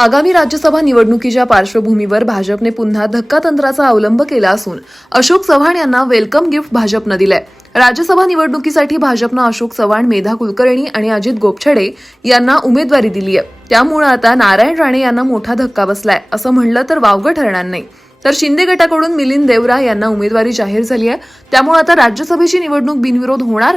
आगामी राज्यसभा निवडणुकीच्या पार्श्वभूमीवर भाजपने पुन्हा धक्कातंत्राचा अवलंब केला असून अशोक चव्हाण यांना वेलकम गिफ्ट भाजपनं दिलंय. राज्यसभा निवडणुकीसाठी भाजपनं अशोक चव्हाण मेधा कुलकर्णी आणि अजित गोपछडे यांना उमेदवारी दिली आहे त्यामुळे आता नारायण राणे यांना मोठा धक्का बसलाय असं म्हणलं तर वावगं ठरणार नाही. तर शिंदे गटाकडून मिलिंद देवरा यांना उमेदवारी जाहीर झाली आहे त्यामुळे आता राज्यसभेची निवडणूक बिनविरोध होणार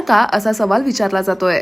का असा सवाल विचारला जातोय.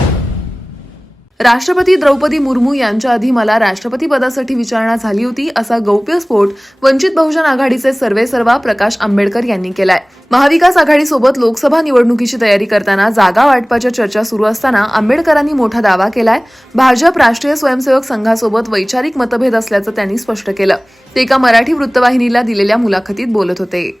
राष्ट्रपती द्रौपदी मुर्मू यांच्या आधी मला राष्ट्रपती पदासाठी विचारणा झाली होती असा गौप्यस्फोट वंचित बहुजन आघाडीचे सर्वेसर्वा प्रकाश आंबेडकर यांनी केलाय. महाविकास आघाडीसोबत लोकसभा निवडणुकीची तयारी करताना जागा वाटपाच्या चर्चा सुरू असताना आंबेडकरांनी मोठा दावा केलाय. भाजप राष्ट्रीय स्वयंसेवक संघासोबत वैचारिक मतभेद असल्याचं त्यांनी स्पष्ट केलं. ते एका मराठी वृत्तवाहिनीला दिलेल्या मुलाखतीत बोलत होते.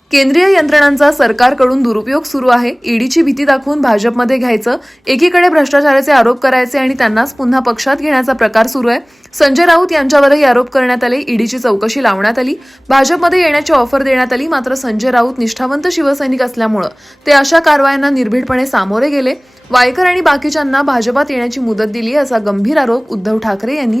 केंद्रीय यंत्रणांचा सरकारकडून दुरुपयोग सुरू आहे. ईडीची भीती दाखवून भाजपमध्ये घ्यायचं. एकीकडे भ्रष्टाचाराचे आरोप करायचे आणि त्यांनाच पुन्हा पक्षात घेण्याचा प्रकार सुरू आहे. संजय राऊत यांच्यावरही आरोप करण्यात आले. ईडीची चौकशी लावण्यात आली. भाजपमध्ये येण्याची ऑफर देण्यात आली. मात्र संजय राऊत निष्ठावंत शिवसैनिक असल्यामुळं ते अशा कारवायांना निर्भीडपणे सामोरे गेले. वायकर आणि बाकीच्यांना भाजपात येण्याची मुदत दिली असा गंभीर आरोप उद्धव ठाकरे यांनी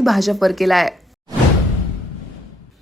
भाजपवर केला आहे.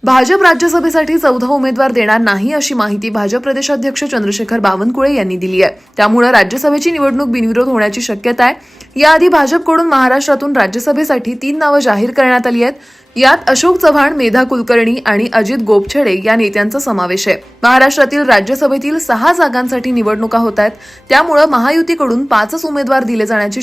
भाजप राज्यसभेसाठी चौदा उमेदवार देणार नाही अशी माहिती भाजप प्रदेशाध्यक्ष चंद्रशेखर बावनकुळे यांनी दिली आहे. त्यामुळे राज्यसभेची निवडणूक बिनविरोध होण्याची शक्यता आहे. याआधी भाजपकडून महाराष्ट्रातून राज्यसभेसाठी तीन नावं जाहीर करण्यात आली आहेत. यात अशोक चव्हाण मेधा कुलकर्णी आणि अजित गोपछडे या नेत्यांचा समावेश आहे. महाराष्ट्रातील राज्यसभेतील सहा जागांसाठी निवडणुका होत आहेत. त्यामुळे महायुतीकडून पाचच उमेदवार दिले जाण्याची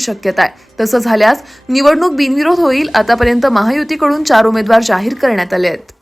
शक्यता आहे. तसं झाल्यास निवडणूक बिनविरोध होईल. आतापर्यंत महायुतीकडून चार उमेदवार जाहीर करण्यात आले आहेत.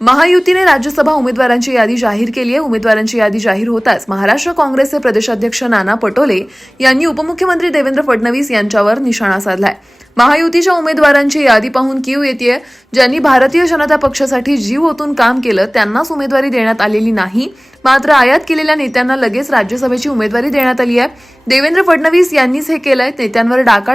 महायुतीने राज्यसभा उमेदवारांची यादी जाहीर केली आहे. उमेदवारांची यादी जाहीर होताच महाराष्ट्र काँग्रेसचे प्रदेशाध्यक्ष नाना पटोले यांनी उपमुख्यमंत्री देवेंद्र फडणवीस यांच्यावर निशाणा साधलाय. महायुतीच्या उमेदवारांची यादी पाहून कीव येते ज्यांनी भारतीय जनता पक्षासाठी जीव ओतून काम केलं त्यांनाच उमेदवारी देण्यात आलेली नाही. मात्र आयात केलेल्या नेत्यांना लगेच राज्यसभेची उमेदवारी देण्यात आली आहे. देवेंद्र फडणवीस यांनीच हे केलंय. नेत्यांवर डाका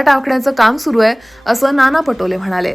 टाकण्याचं काम सुरू आहे असं नाना पटोले म्हणाले.